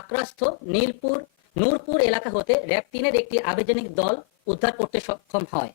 আক্রান্ত নীলপুর, নূরপুর এলাকা হতে র্যাব তিনের একটি আবেদনিক দল উদ্ধার করতে সক্ষম হয়।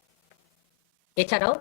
এছাড়াও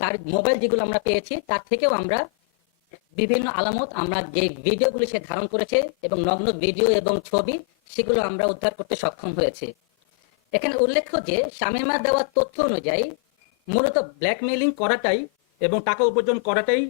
তার মোবাইল যেগুলো আমরা পেয়েছি, তার থেকেও আমরা বিভিন্ন আলামত, আমরা যে ভিডিওগুলি সে ধারণ করেছে এবং নগ্ন ভিডিও এবং ছবি, সেগুলো আমরা উদ্ধার করতে সক্ষম হয়েছে। এখানে উল্লেখ্য যে শামিমা দেওয়ার তথ্য অনুযায়ী মূলত ব্ল্যাকমেইলিং করাটাই এবং টাকা উপার্জন করাটাই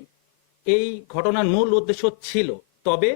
এই ঘটনার মূল উদ্দেশ্য ছিল। তবে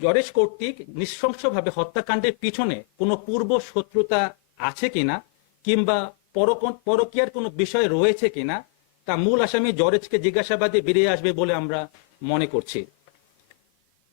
জরেশ কর্তৃক নৃশংসভাবে হত্যাকাণ্ডের পিছনে কোনো পূর্ব শত্রুতা আছে কিনা, কিংবা পরক- পরকীয়ার কোনো বিষয় রয়েছে কিনা, তা মূল আসামি জরেজকে জিজ্ঞাসাবাদে বেরিয়ে আসবে বলে আমরা মনে করছি।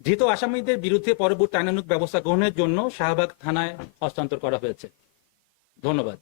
ধৃত আসামিদের বিরুদ্ধে পরবর্তী আইনানুক ব্যবস্থা গ্রহণের জন্য শাহবাগ থানায় হস্তান্তর করা হয়েছে। ধন্যবাদ।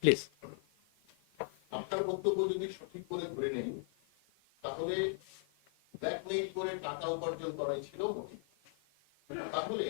প্লিজ আপনার বক্তব্য যদি সঠিক করে ধরে নেই, তাহলে ব্ল্যাকমেইল করে টাকা উপার্জন করাই ছিল মোটিভ তাহলে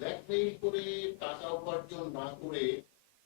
ব্ল্যাকমেইল করে টাকা উপার্জন না করে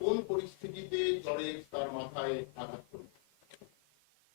কোন পরিস্থিতিতে জ্বরে তার মাথায় আঘাত করবে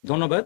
ধন্যবাদ।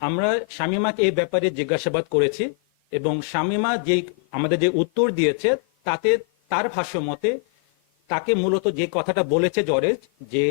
আমরা শামিমাকে এই ব্যাপারে জিজ্ঞাসাবাদ করেছি এবং শামিমা যে আমাদের যে উত্তর দিয়েছে, তাতে তার ভাষ্য মতে তাকে মূলত যে কথাটা বলেছে জরেজ যে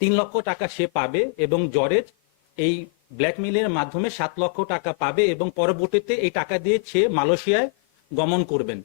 তিন লক্ষ টাকা সে পাবে এবং জরেজ এই ব্ল্যাকমেইলের মাধ্যমে সাত লক্ষ টাকা পাবে এবং পরবর্তীতে এই টাকা দিয়ে সে মালয়েশিয়ায় গমন করবেন।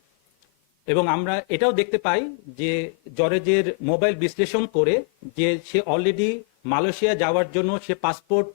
এবং আমরা এটাও দেখতে পাই যে জরেজের মোবাইল বিশ্লেষণ করে যে সে অলরেডি মালয়েশিয়া যাওয়ার জন্য সে পাসপোর্ট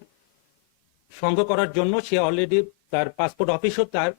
সংগ্রহ করার জন্য সে অলরেডি তার পাসপোর্ট অফিসও তার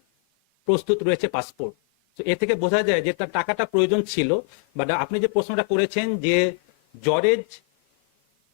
প্রস্তুত রয়েছে পাসপোর্ট। তো এ থেকে বোঝা যায় যে তার টাকাটা প্রয়োজন ছিল। বাট আপনি যে প্রশ্নটা করেছেন যে জরেজ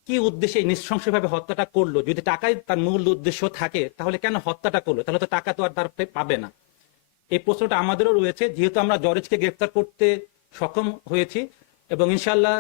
কি উদ্দেশ্যে নৃশংসভাবে হত্যাটা করল? যদি টাকাই তার মূল উদ্দেশ্য থাকে, তাহলে কেন হত্যাটা করল? তাহলে তো টাকা তো আর তার পাবে না। এই প্রশ্নটা আমাদেরও রয়েছে। যেহেতু আমরা জরেজকে গ্রেফতার করতে সক্ষম হয়েছি এবং ইনশাল্লাহ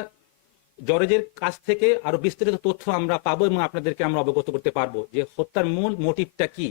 জরেজের কাছ থেকে আরও বিস্তারিত তথ্য আমরা পাবো এবং আপনাদেরকে আমরা অবগত করতে পারব যে হত্যার মূল মোটিভটা কি।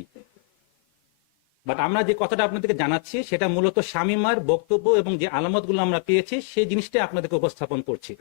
বাট আমরা যে কথাটা আপনাদেরকে জানাচ্ছি, সেটা মূলত শামিমার বক্তব্য এবং যে আলামতগুলো আমরা পেয়েছি, সেই জিনিসটাই আপনাদেরকে উপস্থাপন করছি।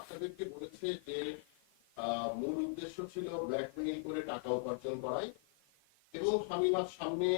আপনাদেরকে বলেছে যে মূল উদ্দেশ্য ছিল ব্ল্যাকমেইল করে টাকা উপার্জন করাই এবং শামিমার সামনে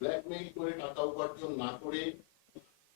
ব্ল্যাকমেইল করে টাকা উপার্জন না করে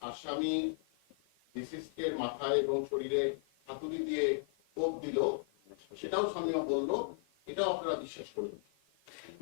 আসামি ডিসিসকের মাথায় এবং শরীরে হাতুড়ি দিয়ে কোপ দিল, সেটাও শামিমা বলল, এটাও আপনারা বিশ্বাস করবেন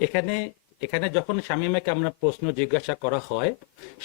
এখানে এখানে যখন শামিমাকে আমরা প্রশ্ন জিজ্ঞাসা করা হয়,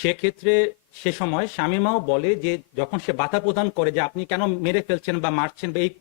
সেক্ষেত্রে সে সময় শামিমাও বলে যে, যখন সে বাধা প্রদান করে যে আপনি কেন মেরে ফেলছেন বা মারছেন বা এই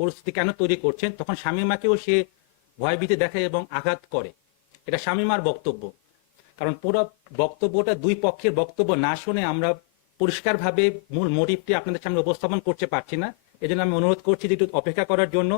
পরিস্থিতি কেন তৈরি করছেন, তখন শামিমাকেও সে ভয়ভীতি দেখায় এবং আঘাত করে। এটা শামিমার বক্তব্য। কারণ পুরো বক্তব্যটা দুই পক্ষের বক্তব্য না শুনে আমরা পরিষ্কারভাবে মূল মোটিভটি আপনাদের সামনে উপস্থাপন করতে পারছি না। এজন্য আমি অনুরোধ করছি যে একটু অপেক্ষা করার জন্য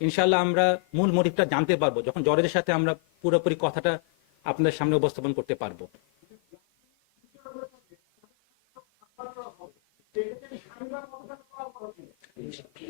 ইনশাল্লাহ আমরা মূল মোটিভটা জানতে পারব, যখন জরের সাথে আমরা পুরোপুরি কথাটা আপনাদের সামনে উপস্থাপন করতে পারব।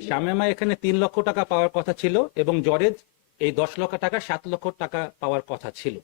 শামেমা এখানে তিন লক্ষ টাকা পাওয়ার কথা ছিল এবং জরেজ এই দশ লক্ষ টাকা, সাত লক্ষ টাকা পাওয়ার কথা ছিল।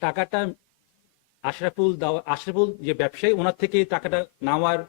টাকাটা আশরাফুল দাও- আশরাফুল যে ব্যবসায়ী, ওনার থেকে টাকাটা নেওয়ার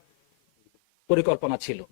পরিকল্পনা ছিল।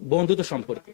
বন্ধুত্ব সম্পর্ক।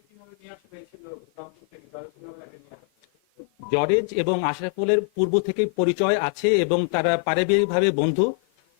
জরেজ এবং আশরাফুলের পূর্ব থেকে পরিচয় আছে এবং তারা পারিবারিকভাবে বন্ধু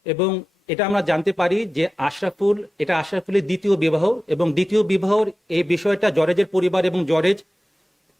এবং এটা আমরা জানতে পারি যে আশরাফুল, এটা আশরাফুলের দ্বিতীয় বিবাহ এবং দ্বিতীয় বিবাহর এই বিষয়টা জরেজের পরিবার এবং জরেজ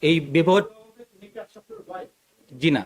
এই বিবাহ জি না।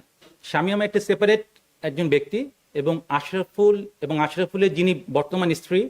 আমার একটা সেপারেট একজন ব্যক্তি এবং আশরাফুল এবং আশরাফুলের যিনি বর্তমান স্ত্রী,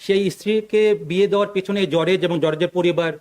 সেই স্ত্রীকে বিয়ে দেওয়ার পেছনে জরেজ এবং জরেজের পরিবার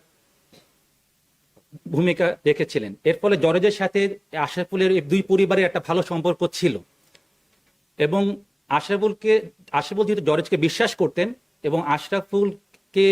ভূমিকা রেখেছিলেন। এর ফলে জরেজের সাথে আশরাফুলের দুই পরিবারের একটা ভালো সম্পর্ক ছিল। এবং আশরাফুলকে, আশরাফুল যেহেতু জরেজকে বিশ্বাস করতেন এবং আশরাফুলকে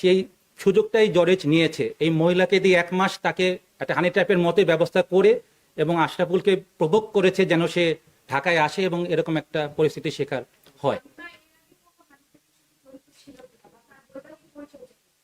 সেই সুযোগটাই জরেজ নিয়েছে। এই মহিলাকে দিয়ে এক মাস তাকে একটা হানি ট্র্যাপের মতে ব্যবস্থা করে এবং আশরাফুলকে প্রভোগ করেছে যেন সে ঢাকায় আসে এবং এরকম একটা পরিস্থিতি শিকার হয়।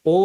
ও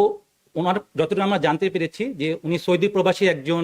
ওনার যতটা আমরা জানতে পেরেছি যে উনি সৌদি প্রবাসী একজন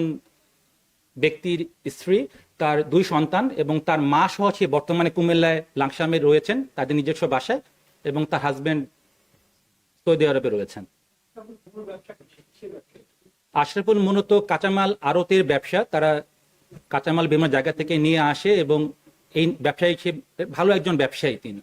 ব্যক্তির স্ত্রী। তার দুই সন্তান এবং তার মা সহ সে বর্তমানে কুমিল্লায় লাংসামে রয়েছেন, তাদের নিজস্ব বাসায় এবং তার হাজবেন্ড সৌদি আরবে রয়েছেন। আশরাফুল মূলত কাঁচামাল আড়তের ব্যবসা, তারা কাঁচামাল বিভিন্ন জায়গা থেকে নিয়ে আসে এবং এই ব্যবসায়ী সে ভালো একজন ব্যবসায়ী তিনি।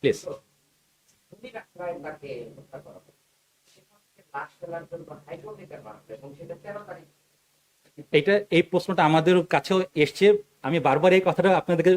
প্লিজ এটা এই প্রশ্নটা আমাদের কাছেও এসছে। আমি বারবার এই কথাটা আপনাদেরকে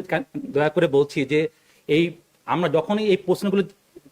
দয়া করে বলছি যে এই আমরা যখনই এই প্রশ্নগুলো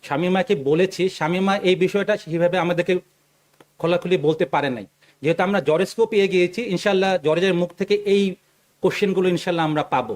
শামিমাকে বলেছি, শামিমা এই বিষয়টা সেভাবে আমাদেরকে খোলাখুলি বলতে পারে নাই। যেহেতু আমরা জরেজকেও পেয়ে গিয়েছি, ইনশাল্লাহ জরেজের মুখ থেকে এই কোশ্চেনগুলো ইনশাল্লাহ আমরা পাবো।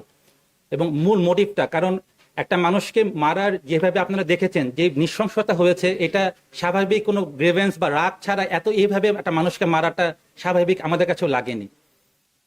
এবং মূল মোটিভটা কারণ একটা মানুষকে মারার যেভাবে আপনারা দেখেছেন, যে নৃশংসতা হয়েছে, এটা স্বাভাবিক কোনো গ্রেভেন্স বা রাগ ছাড়া এত এইভাবে একটা মানুষকে মারাটা স্বাভাবিক আমাদের কাছেও লাগেনি।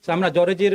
তো আমরা জরেজের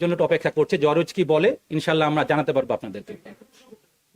জন্য অপেক্ষা করছি। জরজ কি বলে ইনশাল্লাহ আমরা জানাতে পারব আপনাদেরকে।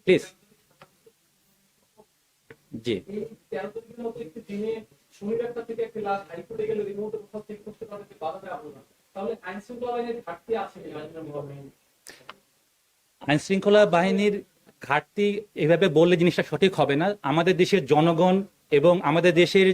প্লিজ জি। তাহলে বাহিনীর ঘাটতি আছে? আইন শৃঙ্খলা বাহিনীর ঘাটতি এভাবে বললে জিনিসটা সঠিক হবে না। আমাদের দেশের জনগণ এবং আমাদের দেশের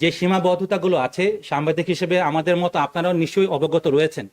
যে সীমাবদ্ধতাগুলো আছে, সাংবাদিক হিসেবে আমাদের মতো আপনারাও নিশ্চয়ই অবগত রয়েছেন।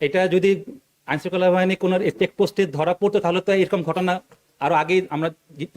এটা যদি আইন শৃঙ্খলা বাহিনী কোনো চেকপোস্টে ধরা পড়তো, তাহলে তো এরকম ঘটনা আরও আগেই আমরা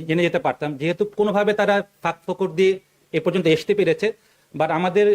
জেনে যেতে পারতাম। যেহেতু কোনোভাবে তারা ফাঁক ফকর দিয়ে এ পর্যন্ত আসতে পেরেছে বাট আমাদের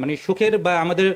মানে সুখের বা আমাদের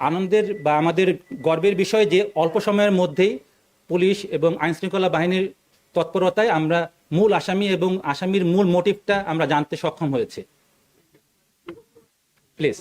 আনন্দের বা আমাদের গর্বের বিষয় যে অল্প সময়ের মধ্যেই পুলিশ এবং আইন শৃঙ্খলা বাহিনীর তৎপরতায় আমরা মূল আসামি এবং আসামির মূল মোটিভটা আমরা জানতে সক্ষম হয়েছে। প্লিজ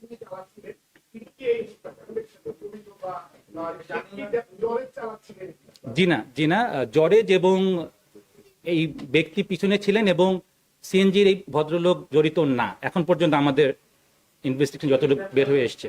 জিনা চালাচ্ছিলেন তিনি কে এই হত্যাকাণ্ডের সাথে জড়িত বা নয় ব্যক্তিটা জোরে চালাচ্ছিলেন জি না জি না আহ, জরেজ এবং এই ব্যক্তি পিছনে ছিলেন এবং সিএনজির এই ভদ্রলোক জড়িত না। এখন পর্যন্ত আমাদের ইনভেস্টিগেশন যতটুকু বের হয়ে এসছে।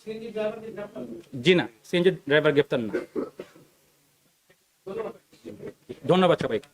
সিএনজি ড্রাইভারকে গ্রেপ্তার করল। জি না সিএনজি ড্রাইভার গ্রেপ্তার না ধন্যবাদ সবাইকে